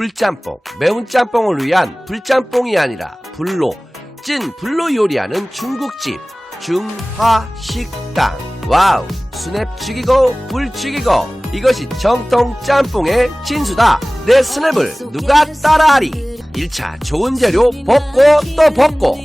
불짬뽕, 매운 짬뽕을 위한 불짬뽕이 아니라 불로, 찐 불로 요리하는 중국집 중화식당. 와우, 스냅 죽이고 불 죽이고 이것이 정통 짬뽕의 진수다. 내 스냅을 누가 따라하리? 1차 좋은 재료 볶고 또 볶고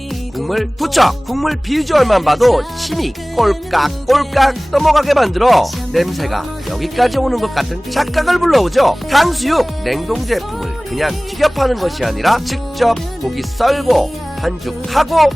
국물 부쩍. 국물 비주얼만 봐도 침이 꼴깍꼴깍 넘어가게 만들어 냄새가 여기까지 오는 것 같은 착각을 불러오죠. 탕수육 냉동 제품을 그냥 튀겨 파는 것이 아니라 직접 고기 썰고 반죽하고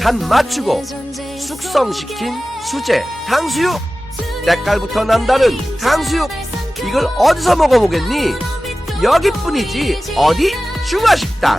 간 맞추고 숙성시킨 수제 탕수육. 때깔부터 남다른 탕수육. 이걸 어디서 먹어보겠니? 여기뿐이지. 어디? 중화식당.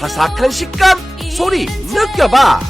바삭한 식감 소리 느껴봐.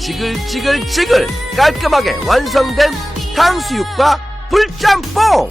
지글지글지글 깔끔하게 완성된 탕수육과 불짬뽕.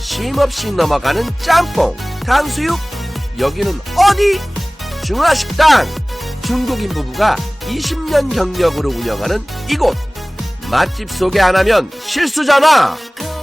쉼없이 넘어가는 짬뽕 탕수육. 여기는 어디? 중화식당. 중국인 부부가 20년 경력으로 운영하는 이곳. 맛집 소개 안 하면 실수잖아.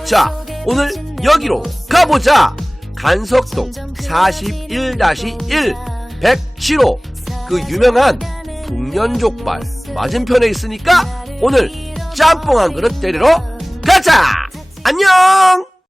자 오늘 여기로 가보자. 간석동 41-1 107호. 그 유명한 북년족발 맞은편에 있으니까 오늘 짬뽕 한 그릇 때리러 가자! 안녕